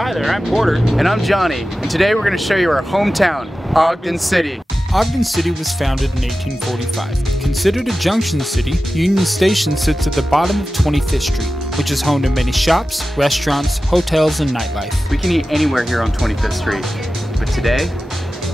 Hi there, I'm Porter. And I'm Jonny, and today we're going to show you our hometown, Ogden City. Ogden City was founded in 1845. Considered a junction city, Union Station sits at the bottom of 25th Street, which is home to many shops, restaurants, hotels, and nightlife. We can eat anywhere here on 25th Street, but today,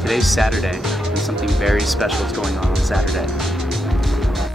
today's Saturday, and something very special is going on on Saturday.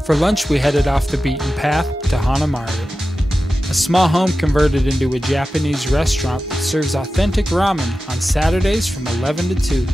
For lunch, we headed off the beaten path to Hanamaru, a small home converted into a Japanese restaurant that serves authentic ramen on Saturdays from 11 to 2.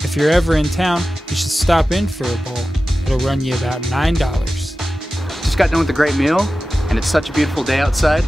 If you're ever in town, you should stop in for a bowl. It'll run you about $9. Just got done with a great meal, and it's such a beautiful day outside,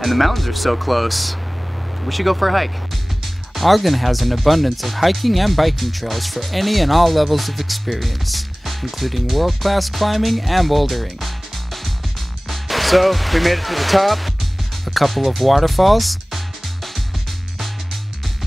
and the mountains are so close. We should go for a hike. Ogden has an abundance of hiking and biking trails for any and all levels of experience, including world-class climbing and bouldering. So, we made it to the top. A couple of waterfalls.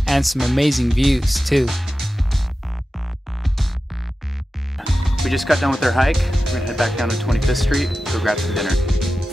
And some amazing views, too. We just got done with our hike. We're gonna head back down to 25th Street, go grab some dinner.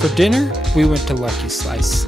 For dinner, we went to Lucky Slice.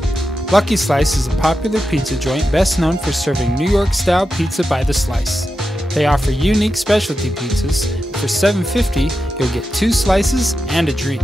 Lucky Slice is a popular pizza joint best known for serving New York style pizza by the slice. They offer unique specialty pizzas. For $7.50, you'll get two slices and a drink.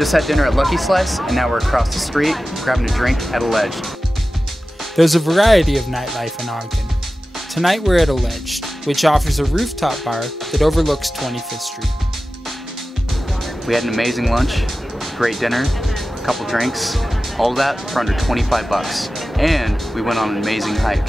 Just had dinner at Lucky Slice, and now we're across the street grabbing a drink at Alleged. There's a variety of nightlife in Ogden. Tonight we're at Alleged, which offers a rooftop bar that overlooks 25th Street. We had an amazing lunch, great dinner, a couple drinks, all that for under 25 bucks. And we went on an amazing hike.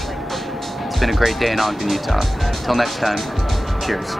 It's been a great day in Ogden, Utah. Until next time, cheers.